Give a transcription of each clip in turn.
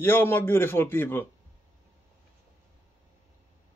Yo, my beautiful people.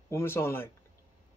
What me sound like?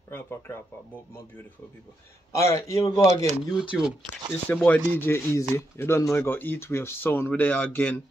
Rapper crapper, but my beautiful people. Alright, here we go again. YouTube. It's your boy DJ Easy. You don't know you got Heatwave Sound. We're there again.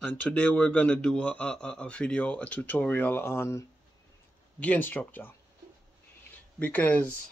And today we're gonna do a, a, a video, a tutorial on gain structure. Because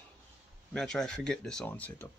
may I try to forget the sound setup.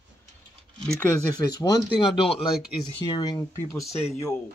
Because if it's one thing I don't like is hearing people say, yo,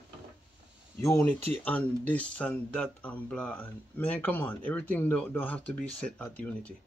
unity and this and that and blah and man come on. Everything don't, don't have to be set at unity.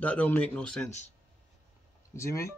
That don't make no sense. You see me?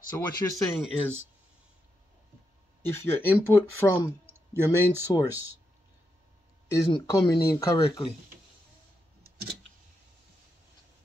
So what you're saying is if your input from your main source isn't coming in correctly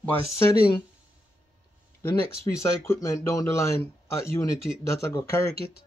by setting the next piece of equipment down the line at unity that I go correct it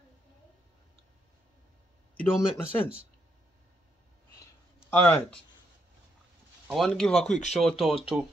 it don't make no sense. Alright. I want to give a quick shout out to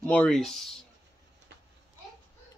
Maurice.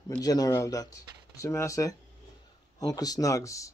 My general that. See me I say? Uncle Snugs.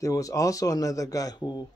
There was also another guy who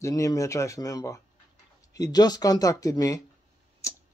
the name I try to remember. He just contacted me.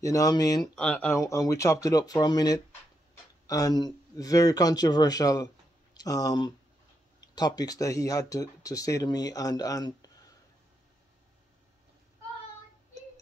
You know what I mean? And, and we chopped it up for a minute and very controversial um, topics that he had to, to say to me and and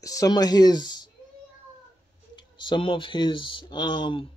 some of his some of his um,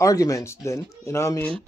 arguments then you know what I mean?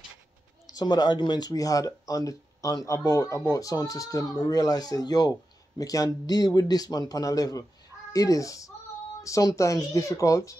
Some of the arguments we had on the on about about sound system we realized that yo we can deal with this one on a level. It is sometimes difficult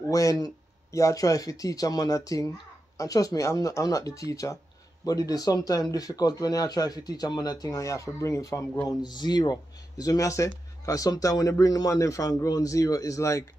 when you trying to teach a man a thing. And trust me, I'm not, I'm not the teacher. But it is sometimes difficult when you try to teach a man a thing and you have to bring it from ground zero. You see me I say? Because sometimes when you bring the man them from ground zero, it's like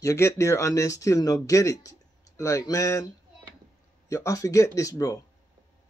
you get there and they still not get it. Like, man, you have to get this, bro.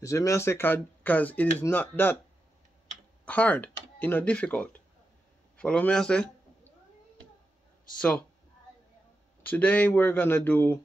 You see me I say? Because it is not that hard, you know, difficult. Follow me, I say? So, today we're gonna do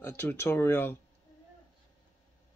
a tutorial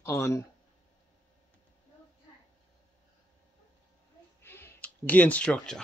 on gain structure.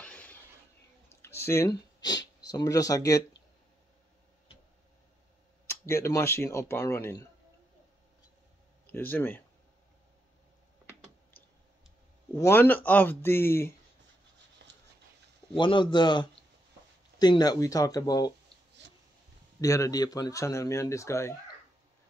Seeing? So I'm just I get get the machine up and running. You see me? One of the one of the thing that we talked about the other day upon the channel, me and this guy,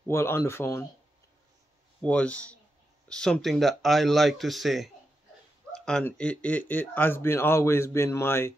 while on the phone, was something that I like to say, and it, it, it has been always been my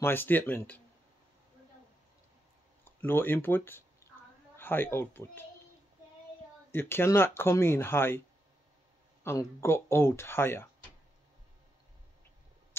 my statement. Low input, high output. You cannot come in high and go out higher.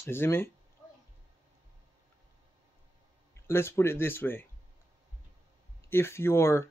You see me? Let's put it this way. If your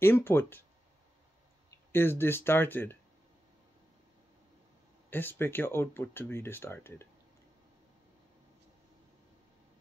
input is distorted, expect your output to be distorted.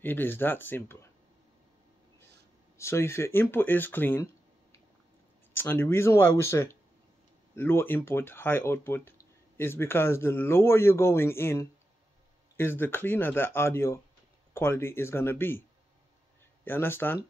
It is that simple. So if your input is clean, and the reason why we say low input, high output is because the lower you're going in, is the cleaner that audio quality is going to be. You understand?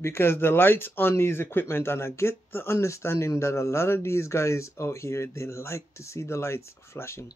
Because the lights on these equipment, and I get the understanding that a lot of these guys out here, they like to see the lights flashing.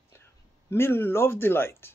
Me love the light.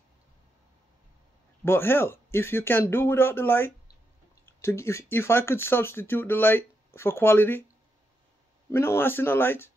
But hell, if you can do without the light, to if, if I could substitute the light for quality, me don't want to see no light.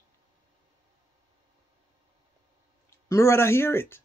Me rather hear it.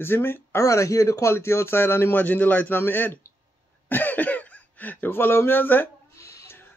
You see me? I rather hear the quality outside and imagine the light on my head. you follow me, I say?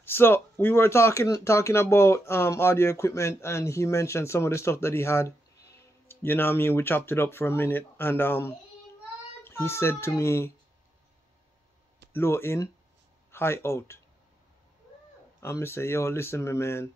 So we were talking talking about um, audio equipment, and he mentioned some of the stuff that he had. You know what I mean? We chopped it up for a minute, and um, he said to me, "Low in, high out." I'm gonna say, "Yo, listen, me man.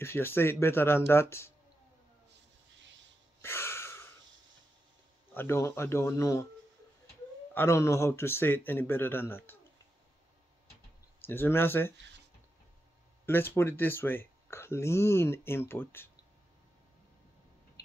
If you say it better than that." I don't I don't know. I don't know how to say it any better than that. You see me I say? Let's put it this way. Clean input.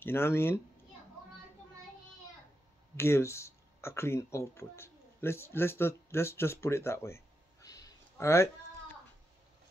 You know what I mean? Gives a clean output. Let's let's let's just put it that way. Alright?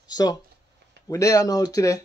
So we're there now today.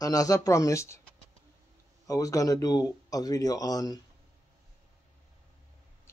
And as I promised, I was gonna do a video on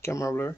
camera blur.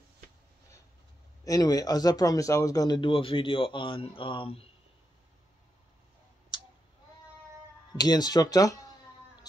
Anyway as i promised i was going to do a video on um, gain structure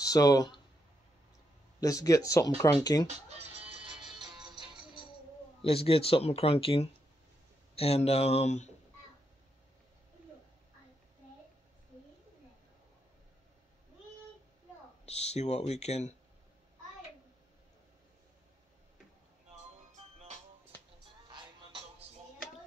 so let's get something cranking. Let's get something cranking. And um, see what we can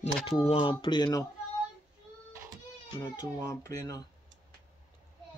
Not too want play now. Not too want play now.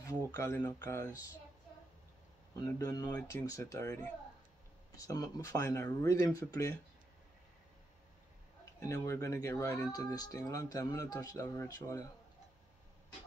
Vocal know cause I don't know things set already. So I'm find a rhythm for play. And then we're gonna get right into this thing. Long time I'm gonna touch that virtual yeah.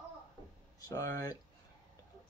So alright.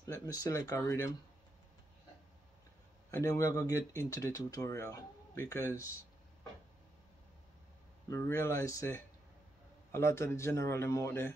Let me select a rhythm. And then we're gonna get into the tutorial because I realize say a lot of the general them out there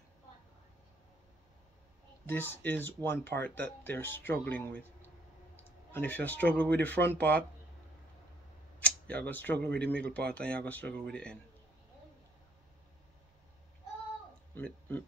this is one part that they're struggling with. And if you struggle with the front part you're gonna struggle with the middle part and you're gonna struggle with the end. Me, me,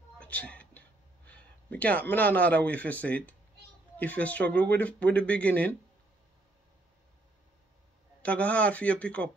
me can't me not know other way if you say it. If you struggle with the, with the beginning it's hard for you pick up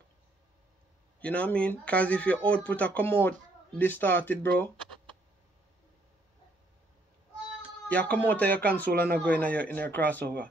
you know what I mean? Because if your output a come out distorted, bro, you come out of your console and not go in your, in your crossover.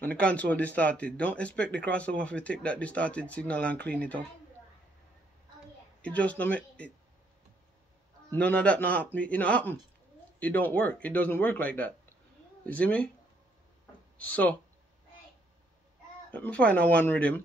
And the console distorted. Don't expect the crossover to take that distorted signal and clean it off. It just not make it. None of that not happen. It not happen. It don't work. It doesn't work like that. You see me? So let me find a one rhythm.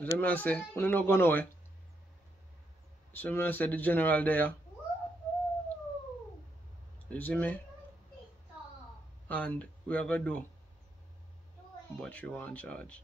So me I say, when not go nowhere. So me I say the general there. You see me? And we are gonna do what you want charge.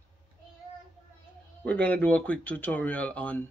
We're gonna do a quick tutorial on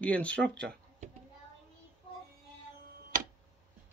gain structure.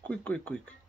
Quick, quick, quick.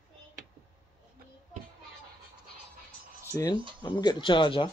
See, I'm gonna get the charger.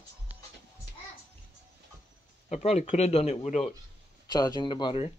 I probably could have done it without charging the battery.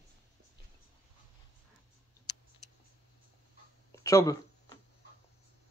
Trouble.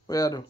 What you do?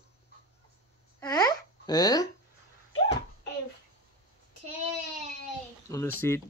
Huh? Eh? On the seat.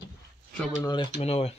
Trouble no left me nowhere.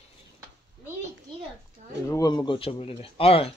Maybe you Everywhere we go trouble today. Alright.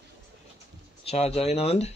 Charger in hand.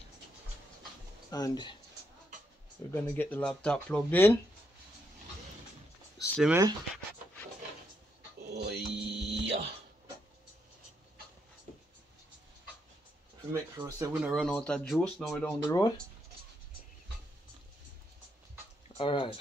And we're gonna get the laptop plugged in. See me? Oh yeah. We Make sure we don't run out of juice now we're down the road. Alright.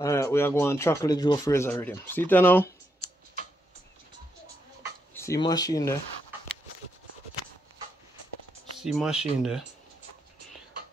Alright, we are going chocolate Joe Fraser already. See it now? See machine there. See machine there.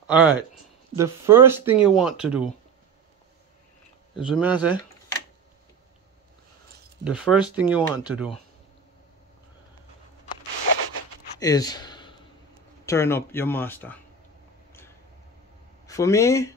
Alright. The first thing you want to do is what I say? The first thing you want to do is turn up your master. For me,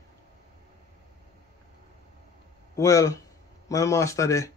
well my master there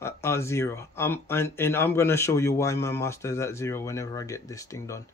at, at zero. I'm and, and I'm gonna show you why my master is at zero whenever I get this thing done.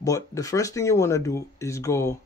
But the first thing you want to do is go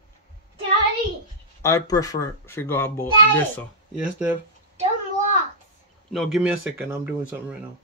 Daddy, I prefer figure about Daddy. this so yes Dev? Don't walk. no give me a second. I'm doing something right now.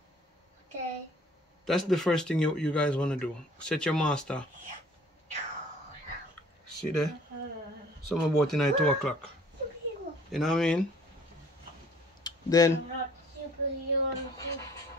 Okay. that's the first thing you, you guys want to do. Set your master. See there? Uh-huh. Some about tonight two o'clock. You know what I mean then.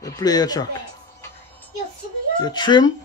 You play your track. Your trim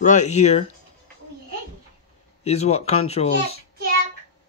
right here is what controls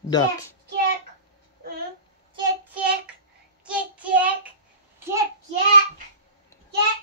that.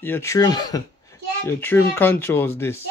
Your trim your trim controls this.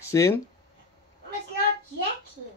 See? It's not checking.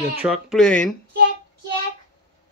Your track playing.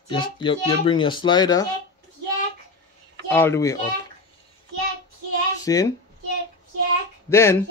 You, you, bring your slider all the way up. See? Then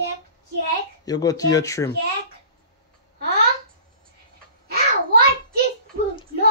you go to your trim.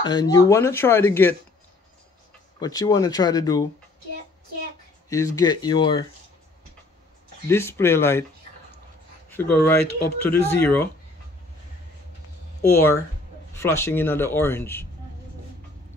And you want to try to get what you want to try to do is get your display light to go right up to the zero or flashing in at the orange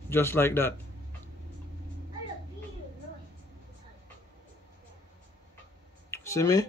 just like that. See me?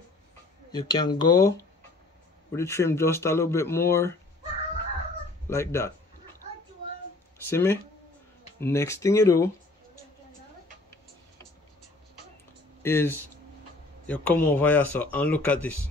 You can go with the trim just a little bit more like that. See me? Next thing you do is you come over here so and look at this.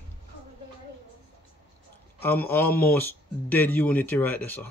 I'm almost dead unity right there, so.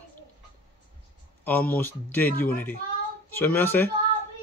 Almost dead unity. So me I say,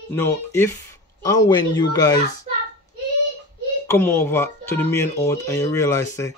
now if and when you guys come over to the main out and you realize say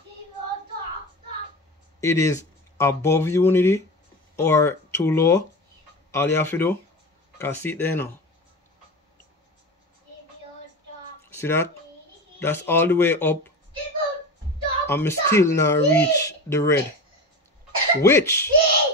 it is above unity or too low, all you have to do, cause see it there now. See that? That's all the way up. I'm still not reach the red. Which,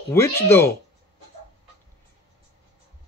which though,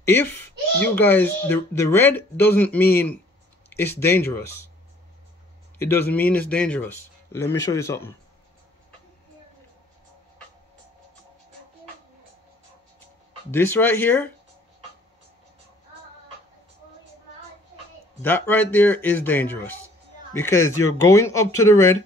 if you guys, the, the red doesn't mean it's dangerous. It doesn't mean it's dangerous. Let me show you something. This right here, that right there is dangerous. Because you're going up to the red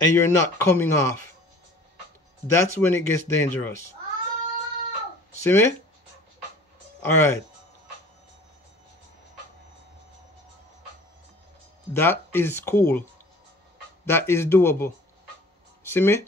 and you're not coming off. That's when it gets dangerous. See me? Alright. That is cool. That is doable. See me?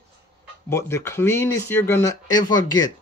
But the cleanest you're gonna ever get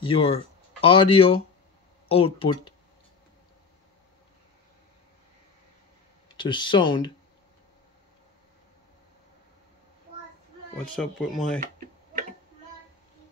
your audio output to sound What's up with my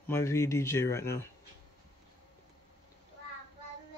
my VDJ right now?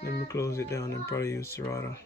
Let me close it down and probably use Serato.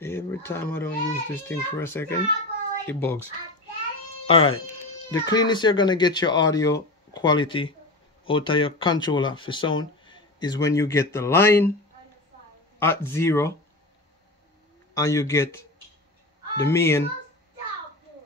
Every time I don't use this thing for a second, it bugs. Alright, the cleanest you're gonna get your audio quality out of your controller for sound is when you get the line at zero and you get the main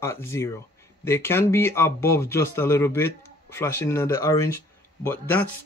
at zero. They can be above just a little bit, flashing in the orange, but that's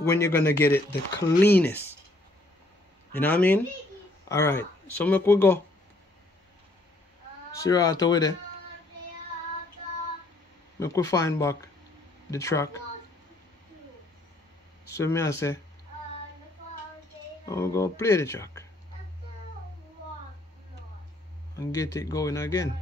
when you're gonna get it the cleanest. You know what I mean? Alright, so make we go. See Serato with it. Make we find back the track. So me I say, I'm go play the track and get it going again.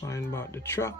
Find back the track.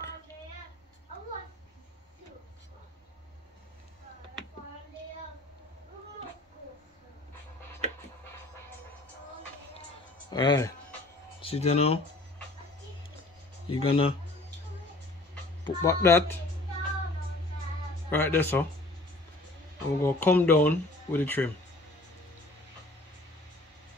Alright. See there now? You're gonna put back that right there so. We're gonna come down with the trim.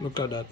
Look at that.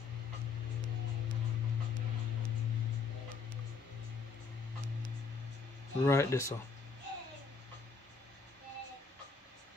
Right there so.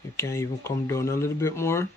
You can even come down a little bit more.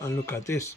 And look at this.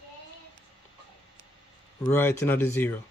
right into the zero.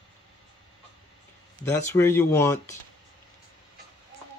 That's where you want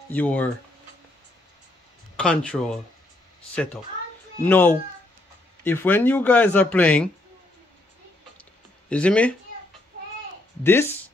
your control setup. Now, if when you guys are playing, you see me? This,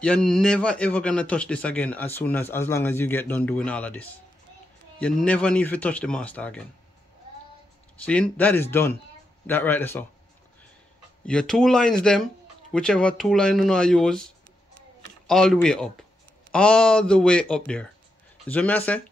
you're never ever gonna touch this again as soon as, as long as you get done doing all of this. You never need to touch the master again. See, that is done. That right there, so. Your two lines them, whichever two line you know use, all the way up. All the way up there. Is what I say?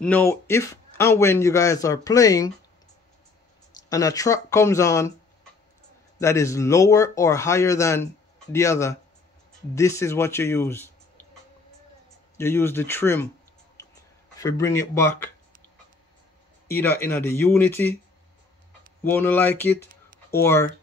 Now, if and when you guys are playing and a track comes on that is lower or higher than the other, this is what you use. You use the trim to bring it back either in the unity, wanna like it, or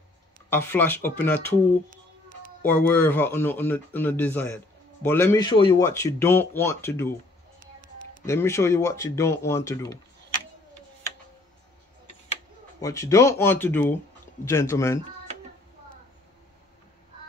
a flash up in a two or wherever on the, on, the, on the desired. But let me show you what you don't want to do. Let me show you what you don't want to do. What you don't want to do, gentlemen,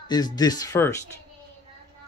is this first.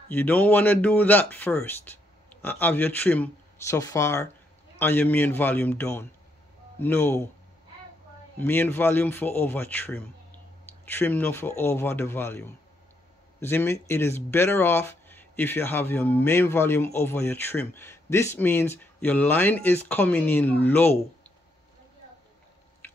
You don't want to do that first and have your trim so far and your main volume down. No. Main volume for over trim. Trim not for over the volume. See me? It is better off if you have your main volume over your trim. This means your line is coming in low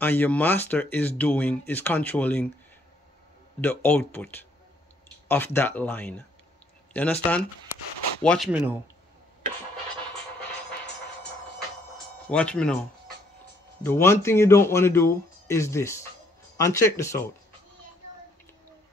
and your master is doing, is controlling the output of that line. You understand? Watch me now. Watch me now. The one thing you don't want to do is this. And check this out.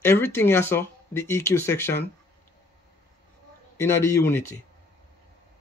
Everything you saw, the EQ section, in the unity.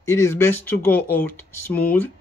It is best to go out smooth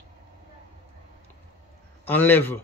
and level.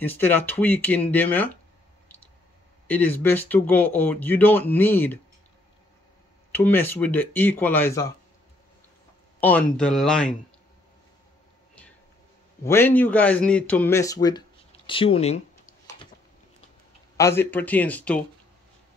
Instead of tweaking them here, it is best to go out. You don't need to mess with the equalizer on the line when you guys need to mess with tuning as it pertains to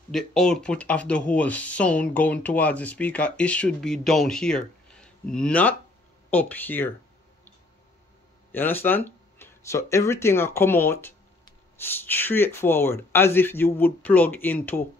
the output of the whole sound going towards the speaker, it should be down here, not up here. You understand? So everything will come out straightforward as if you would plug into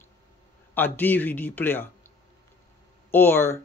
a DVD player or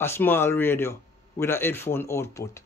a small radio with a headphone output.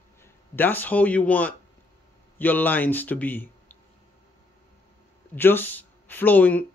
That's how you want your lines to be. Just flowing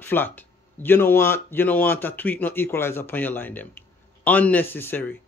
flat. You don't want you don't want a tweak no equalizer upon your line them. Unnecessary.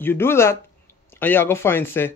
You do that and you're gonna find say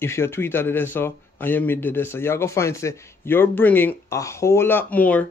if your tweet at the so and your mid the so you're gonna find say you're bringing a whole lot more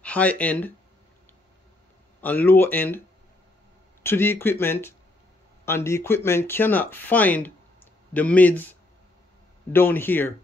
high end and low end to the equipment and the equipment cannot find the mids down here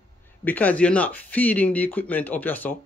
because you're not feeding the equipment up yourself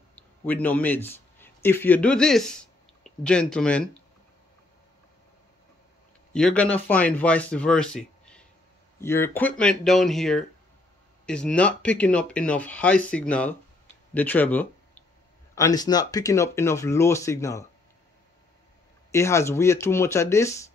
with no mids. If you do this, gentlemen, you're gonna find vice versa. Your equipment down here is not picking up enough high signal, the treble, and it's not picking up enough low signal. It has way too much of this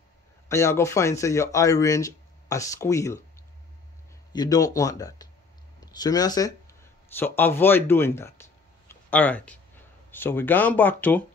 and you're to find say your high range a squeal. You don't want that. So me I say? So avoid doing that. Alright. So we're going back to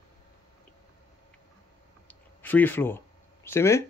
free flow. See me?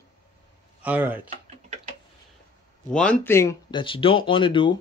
Alright. One thing that you don't want to do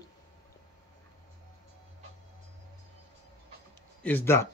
is that.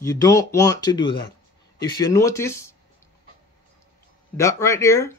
You don't want to do that. If you notice, that right there,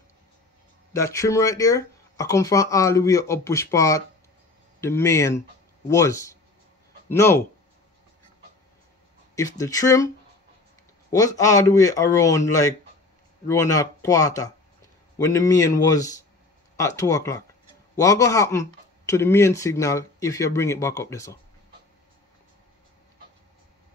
that trim right there, I come from all the way up push part the main was. Now, if the trim was all the way around like around a quarter when the main was at 2 o'clock, what gonna happen to the main signal if you bring it back up this? one,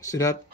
See that?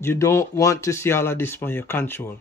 You don't want to see all of this on your control.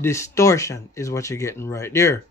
Distortion is what you're getting right there.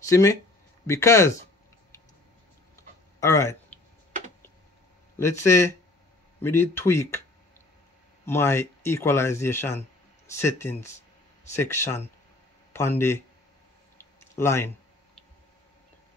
See me? Because Alright. Let's say we did tweak my equalization settings section on the line.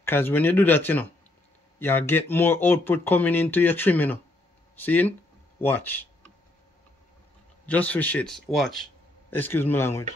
Because when you do that, you know, you'll get more output coming into your trim, you know. Seeing? Watch. Just for shits. Watch. Excuse my language.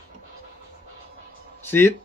See it?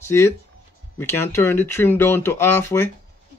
See it? We can turn the trim down to halfway.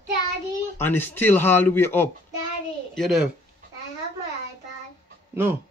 Daddy. And it's still all the way up. Daddy. You there? I have my iPad. No.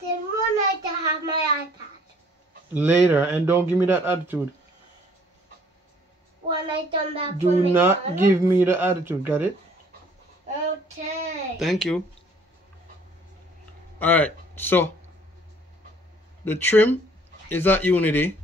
Then one night to have my iPad. Later. And don't give me that attitude. One night I'm back Do not give me the attitude. Got it? Okay. Thank you. Alright. So. The trim is at Unity.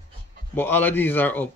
But all of these are up.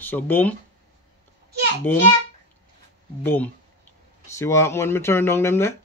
So boom. Check, Boom. check. boom see what happened when we turn down them there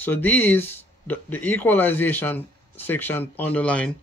so these the, the equalization section on the line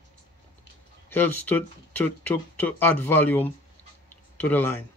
helps to to to to add volume to the line.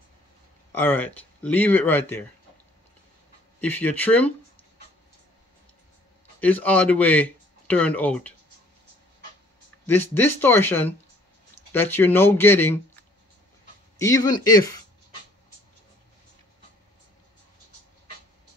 All right leave it right there. If your trim is all the way turned out this distortion that you're now getting even if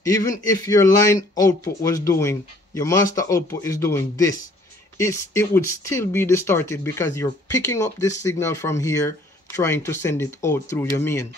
even if your line output was doing your master output is doing this it's it would still be distorted because you're picking up this signal from here trying to send it out through your main.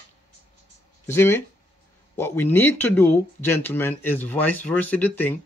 You see me? What we need to do gentlemen is vice versa the thing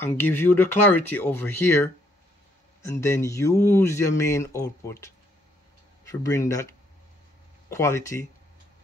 and give you the clarity over here and then use your main output to bring that quality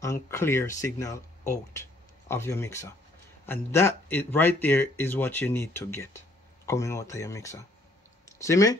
and clear signal out of your mixer. And that it right there is what you need to get. Coming out of your mixer. See me?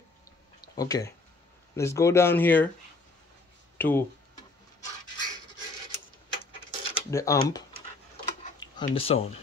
Okay. Let's go down here to the amp and the sound.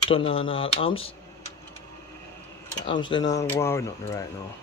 Turn on all amps. The amps they're not going with nothing right now.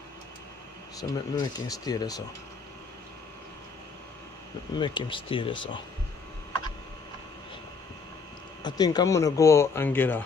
So make make him stay there so. Make him stay there so I think I'm gonna go and get a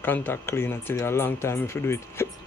contact cleaner till a long time if you do it.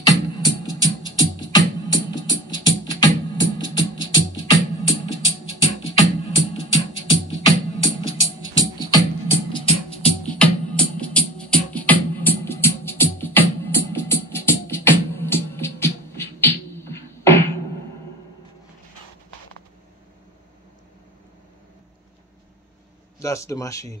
That's the machine.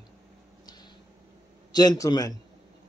Gentlemen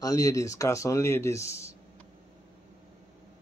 and ladies, cause some ladies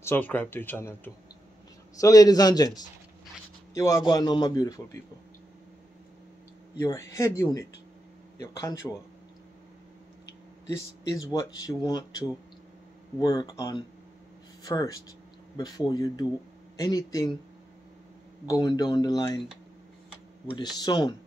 subscribe to the channel too. So ladies and gents, you are going on my beautiful people. Your head unit, your control. This is what you want to work on first before you do anything going down the line with the sound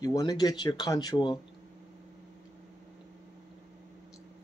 you want to get your control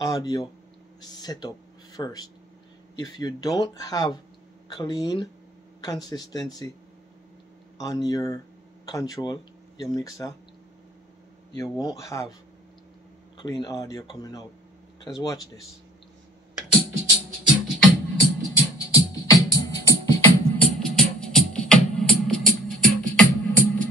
audio set up first. If you don't have clean consistency on your control your mixer you won't have clean audio coming out. Because watch this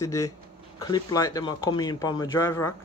see the clip light them are coming in from my drive rack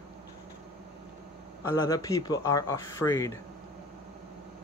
a lot of people are afraid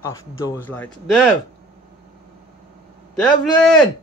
of those lights Dev Devlin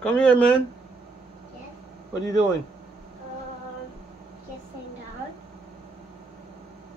come here man yes. what are you doing uh,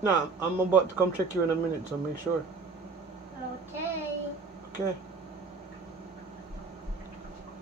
No, I'm about to come check you in a minute, so make sure. Okay. Okay.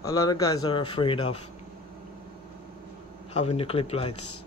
A lot of guys are afraid of having the clip lights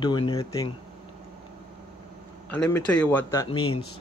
doing their thing. And let me tell you what that means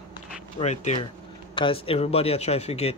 right there. Cause everybody I try to get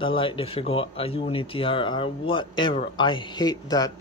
the light they figure a unity or, or whatever. I hate that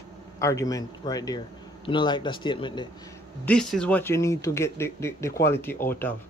argument right there. You know like that statement there. This is what you need to get the, the, the quality out of.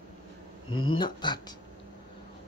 Not that.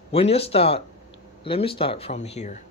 When you start let me start from here.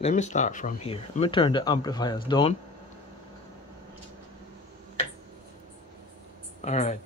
Let me start from here. Let me turn the amplifiers down. All right.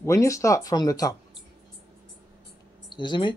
When you start from the top, you see me?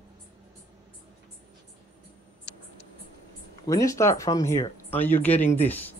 When you start from here and you're getting this,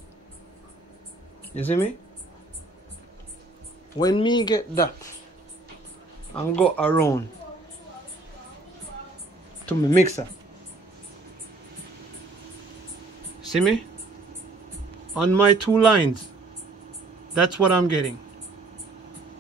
you see me? When me get that and go around to my mixer, see me? On my two lines, that's what I'm getting.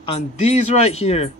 And these right here,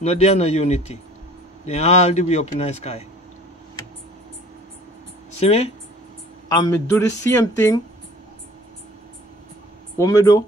no, they're no unity. They're all the way up in the sky. See me? And me do the same thing. What me do?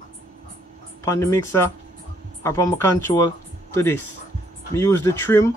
On the mixer or on my control to this. Me use the trim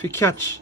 to catch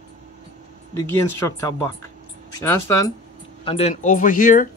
the gain structure back. You understand? And then over here,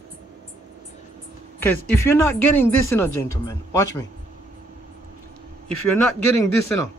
because if you're not getting this in a gentleman, watch me if you're not getting this you know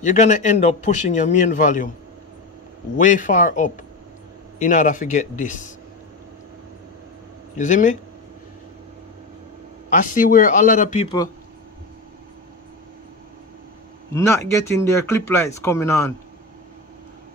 you're gonna end up pushing your main volume way far up in order to get this you see me I see where a lot of people not getting their clip lights coming on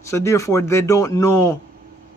so therefore they don't know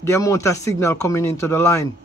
the amount of signal coming into the line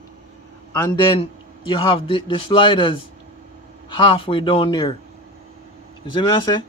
and then you have the, the sliders halfway down there you see me I say?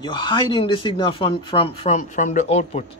You're hiding the signal from, from, from, from the output.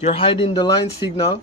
You're hiding the line signal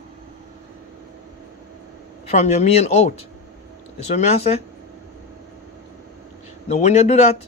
from your main out. You see me I say? Now when you do that,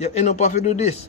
you end up having to do this.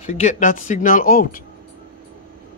Forget that signal out.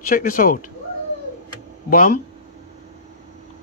Check this out. Bam.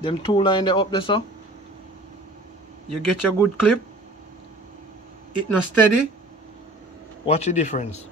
Them two line there up there so you get your good clip. It not steady. Watch the difference.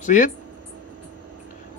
See it?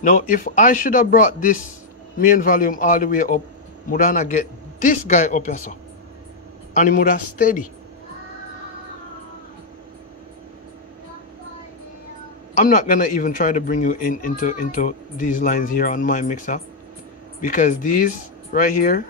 Now if I should have brought this main volume all the way up Mudana get this guy up here so and it would have steady I'm not gonna even try to bring you in into into these lines here on my mixer because these right here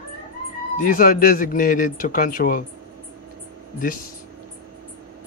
these are designated to control this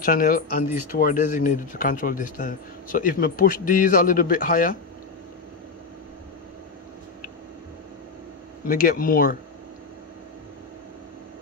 channel and these two are designated to control this channel. So if me push these a little bit higher me get more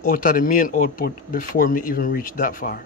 out of the main output before me even reach that far.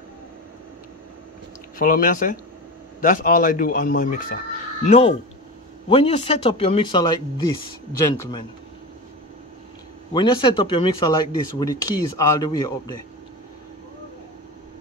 Follow me I say that's all I do on my mixer. No. When you set up your mixer like this gentlemen when you set up your mixer like this with the keys all the way up there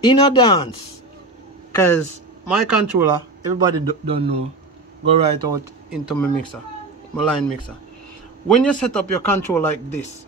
in a dance because my controller everybody don't know go right out into my mixer my line mixer. When you set up your control like this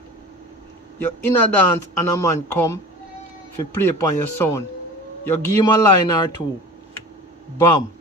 you're in a dance and a man come if you play upon your sound. You give a line or two bam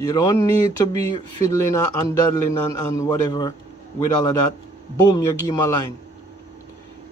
you don't need to be fiddling and daddling and, and whatever with all of that boom, you give him a line.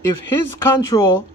If his control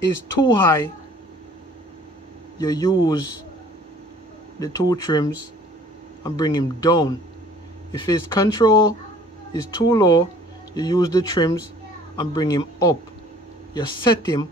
is too high, you use the two trims and bring him down. If his control is too low, you use the trims and bring him up. You set him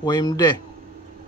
where him there,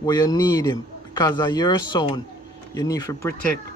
where you need him. Because of your son, you need to protect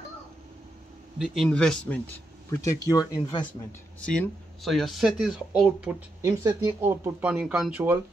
the investment. Protect your investment. See? So you set his output, him setting output pan control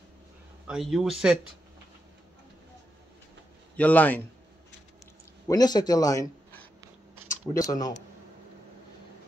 and you set your line. When you set your line, with this now,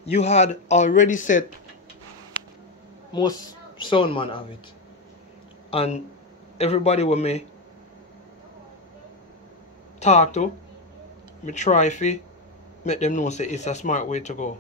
you had already set most sound man have it. And everybody with me talk to, me try if make them know say it's a smart way to go.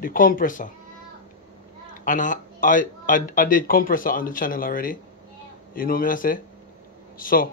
The compressor. And I I I, I did compressor on the channel already. You know me I say? So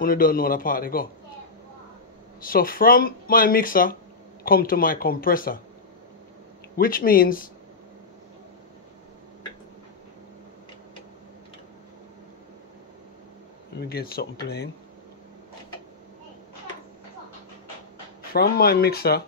only don't know the part they go. So from my mixer come to my compressor. Which means let me get something playing. From my mixer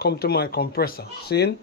come to my compressor. See?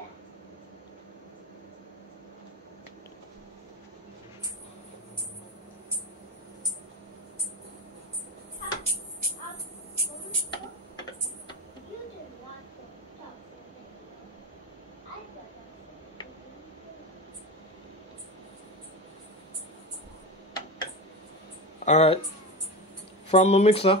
From my mixer,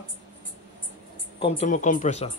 come to my compressor.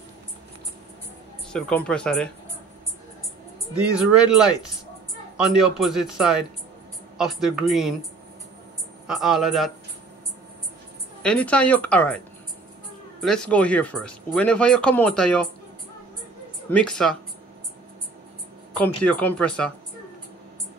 See the compressor there? These red lights on the opposite side of the green and all of that. Anytime you, alright, let's go here first. Whenever you come out of your mixer, come to your compressor,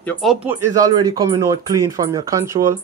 your output is already coming out clean from your control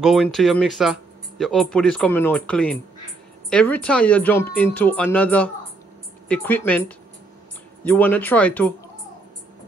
go into your mixer your output is coming out clean. Every time you jump into another equipment you want to try to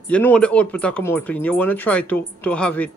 you know the output are come out clean. You want to try to to have it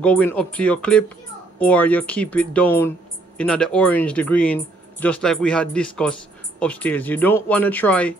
going up to your clip or you keep it down in the orange the green just like we had discussed upstairs. You don't want to try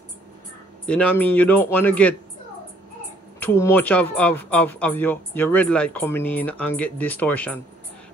you know what I mean? You don't want to get too much of, of, of, of your, your red light coming in and get distortion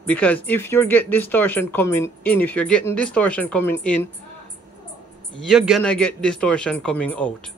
because if you get distortion coming in if you're getting distortion coming in you're gonna get distortion coming out.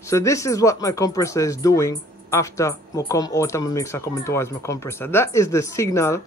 So this is what my compressor is doing after I come out and my mixer coming towards my compressor. That is the signal.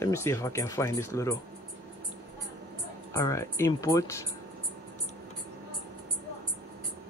Let me see if I can find this little alright input.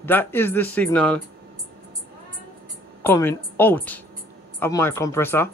That is the signal coming out of my compressor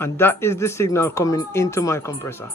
and that is the signal coming into my compressor.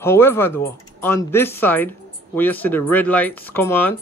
However though on this side where you see the red lights come on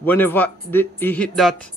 whenever he hit that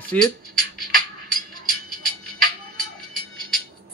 see it?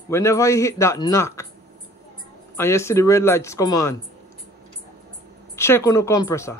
Whenever you hit that knock and you see the red lights come on check on the compressor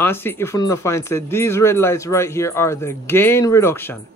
and see if we can find say these red lights right here are the gain reduction.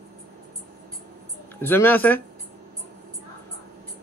You see what I say?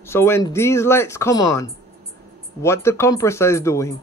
So when these lights come on, what the compressor is doing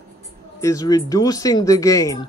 is reducing the gain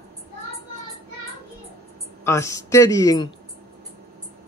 and steadying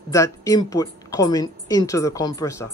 that input coming into the compressor.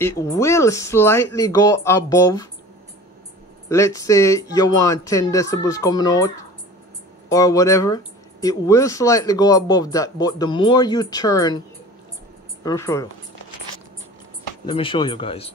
It will slightly go above, let's say you want 10 decibels coming out or whatever, it will slightly go above that. But the more you turn, let me show you. Let me show you guys.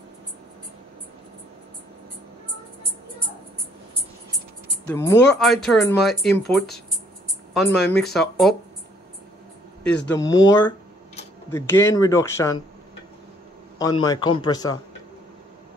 The more I turn my input on my mixer up, is the more the gain reduction on my compressor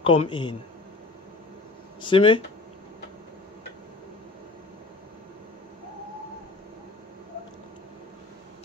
come in. See me?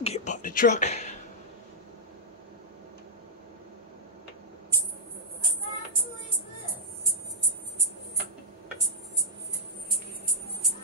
Get back the truck.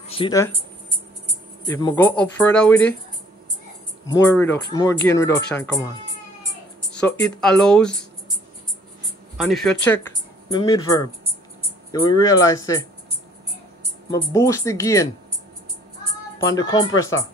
See that? If I go up further with it, more reduction, more gain reduction come on. So it allows, and if you check the mid-verb, you will realize say, I boost the gain on the compressor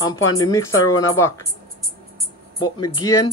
and on the mixer on the back. But my gain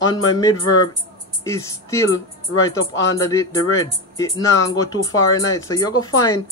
on my midverb is still right up under the, the red. It now go too far in it. So you're to find,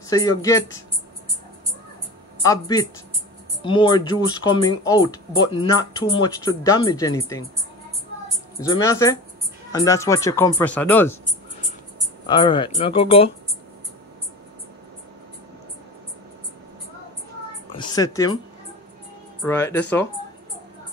so you get a bit more juice coming out, but not too much to damage anything. You see what I say? And that's what your compressor does. Alright, now go go. Set him. Right, this so.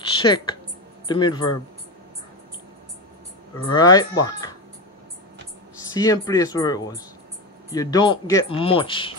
Check the midverb. Right back. Same place where it was. You don't get much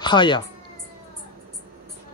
higher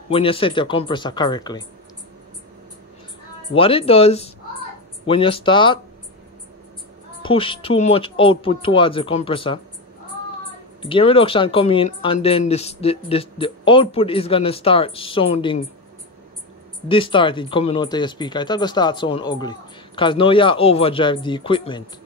when you set your compressor correctly. What it does when you start push too much output towards the compressor gain reduction come in and then this the, the output is gonna start sounding distorted coming out of your speaker. It's gonna start sound ugly because now you overdrive the equipment.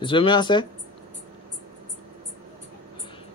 Is what I say?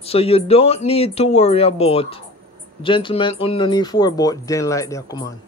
So you don't need to worry about gentlemen underneath for about then like their command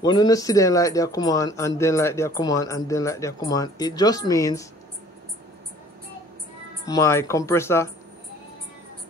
when you see them like their command and then like their command and then like their command, it just means my compressor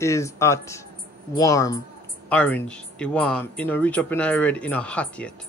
is at warm orange. It warm. You know, reach up in a red in a hot yet.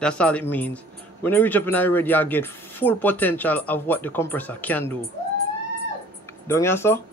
That's all it means. When you reach up in a red, you get full potential of what the compressor can do. Don't you so?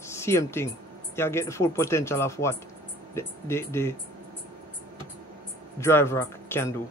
Same thing. You get the full potential of what the, the, the drive rack can do.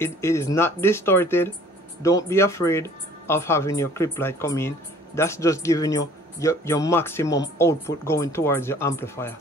It, it is not distorted. Don't be afraid of having your clip light come in. That's just giving you your, your maximum output going towards your amplifier.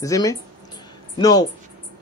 You see me? Now,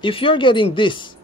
if you're getting this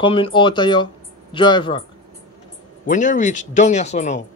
coming out of your drive rack, when you reach down here so now,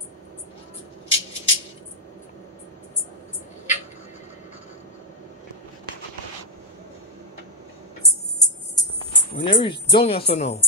when you reach down here so now,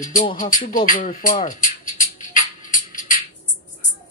you don't have to go very far.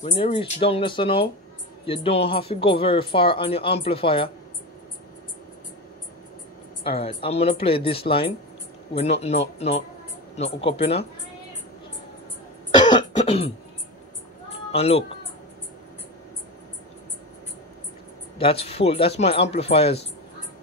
When you reach down this now, you don't have to go very far on your amplifier. Alright, I'm gonna play this line. We're not not not not hook and look. That's full. That's my amplifiers.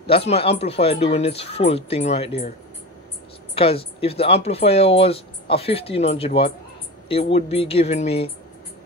That's my amplifier doing its full thing right there. Because if the amplifier was a 1500 watt, it would be giving me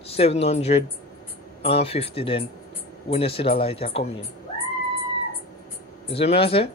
750 then when you see the light coming in. You see me I say?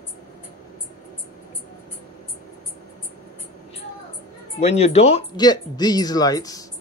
When you don't get these lights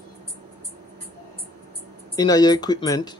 in your equipment,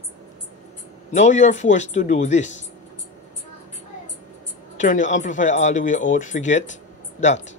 now you're forced to do this. Turn your amplifier all the way out, forget that.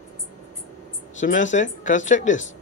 So may I say, cause check this.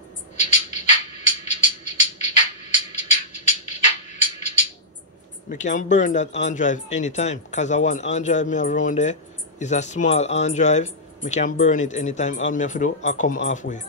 We can burn that on drive anytime. Cause I want on drive me around there. It's a small on drive. We can burn it anytime. All me have to do, I come halfway.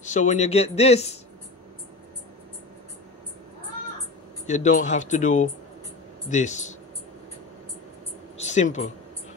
So when you get this, you don't have to do this. Simple.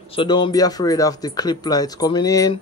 So don't be afraid of the clip lights coming in.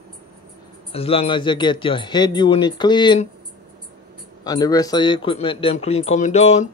As long as you get your head unit clean and the rest of your equipment them clean coming down,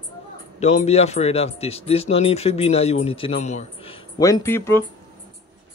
don't be afraid of this. This no need to be in a unity no more. When people,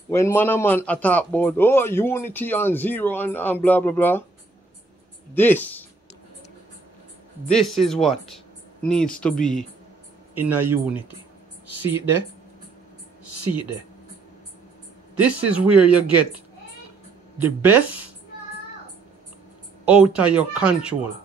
when man and man attack about, oh, unity and zero and, and blah, blah, blah. This, this is what needs to be in a unity. See it there? See it there. This is where you get the best out of your control.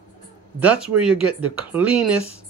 That's where you get the cleanest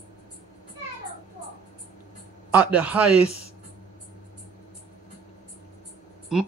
at the highest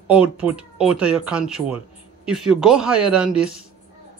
output out of your control. If you go higher than this,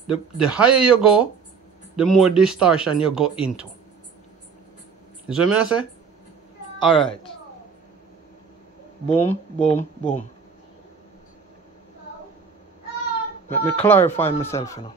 the, the higher you go, the more distortion you go into. See what I say? Alright. Boom, boom, boom. Let me clarify myself, you know.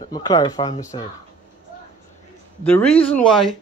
Let me clarify myself. The reason why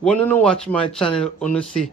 when you watch my channel, you see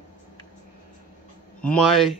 my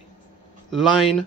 line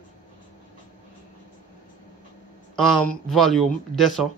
um volume deso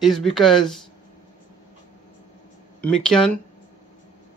is because me can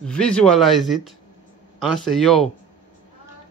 visualize it and say yo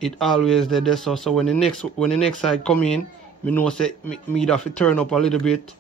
it always there deso so when the next when the next side come in me know say me, me have to turn up a little bit.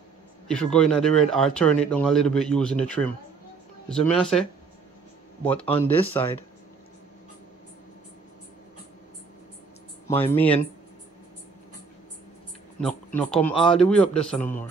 If you go in at the red or turn it down a little bit using the trim. You see me I say? But on this side my main no, no come all the way up there no more.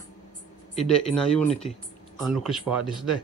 It there in a unity and look which part is there.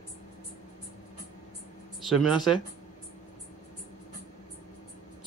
So me I say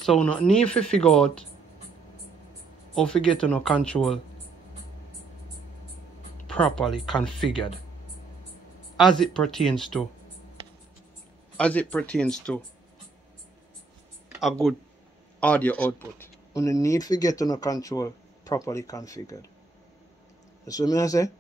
so no need to figure out how to get no control properly configured as it pertains to as it pertains to a good audio output. The need to get no control properly configured. That's what I say.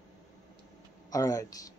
Alright.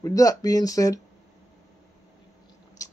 With that being said,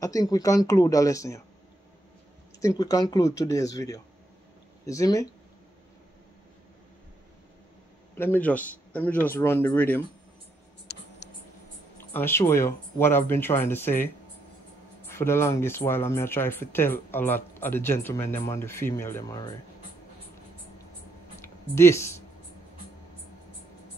I think we conclude the lesson here. Think we conclude today's video. You see me? Let me just let me just run the rhythm and show you what I've been trying to say for the longest while I'm gonna try to tell a lot of the gentlemen them and the female them already this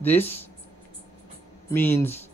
this means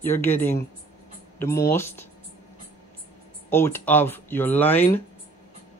you're getting the most out of your line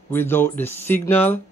without the signal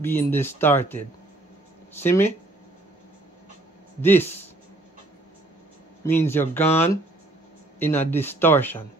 being distorted see me this means you're gone in a distortion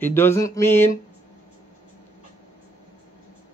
it doesn't mean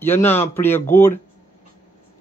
you're not play good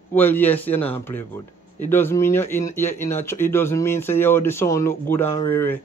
well, yes, you know play good. It doesn't mean you're in you're in a it doesn't mean say yo the sound look good and rare.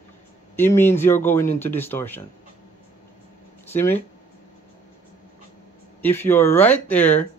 It means you're going into distortion. See me? If you're right there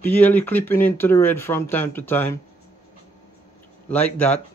barely clipping into the red from time to time like that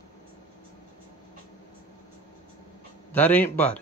that ain't bad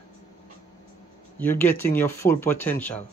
you're getting your full potential.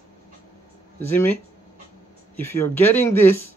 See me? If you're getting this,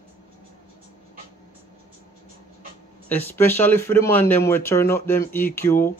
especially for the man them will turn up them EQ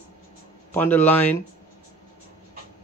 on the line,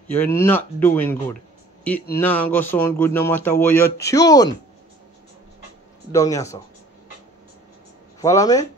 you're not doing good. It not go sound good no matter what you tune. Down here, so. Follow me?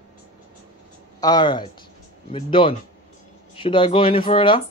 Alright. Me done. Should I go any further?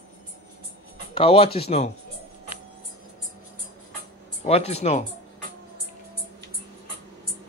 Cause watch this now. Watch this now?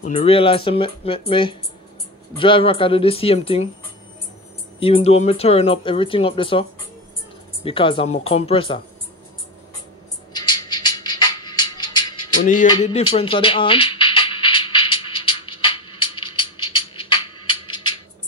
When I realize me, me, me drive rack I do the same thing. Even though me turn up everything up this up. Because I'm a compressor. When you hear the difference of the arm.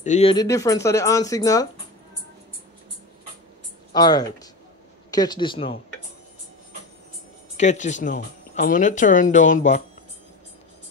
You hear the difference of the on signal? Alright. Catch this now. Catch this now. I'm to turn down back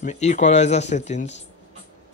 my equalizer settings.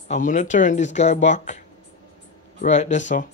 I'm to turn this guy back right there so.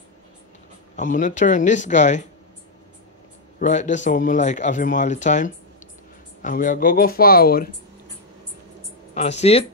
I'm to turn this guy right there so I'm like have him all the time. And we are to go forward and see it.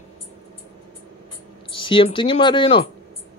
Same thing might do, you know.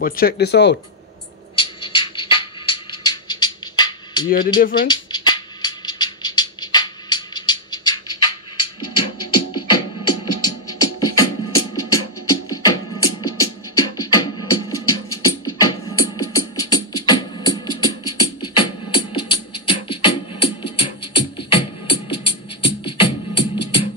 But check this out. You hear the difference?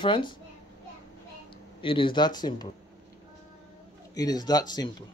Difference? It is that simple. It is that simple.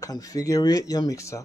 Configure your mixer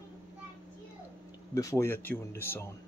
before you tune the sound.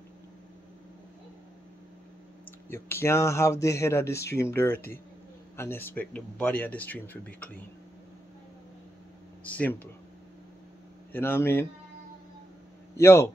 You can't have the head of the stream dirty and expect the body of the stream to be clean. Simple. You know what I mean? Yo,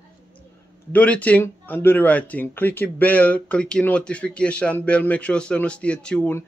do the thing and do the right thing. Click the bell, click the notification bell, make sure so you stay tuned.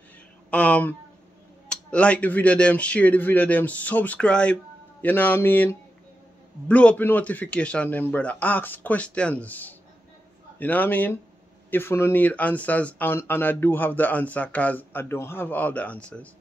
Um like the video them, share the video them, subscribe, you know what I mean? Blow up the notification them, brother. Ask questions. You know what I mean? If you don't need answers and, and I do have the answer because I don't have all the answers.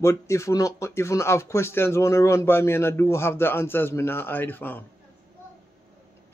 But if you not if you have questions want to run by me and I do have the answers, me hide the phone.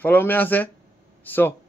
Follow me I say? So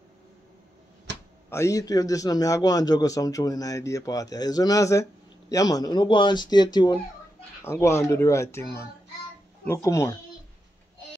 I eat with this now, I go and juggle some tune in idea party. You see me I say? Yeah man, you know go and stay tuned and go and do the right thing man. Look more.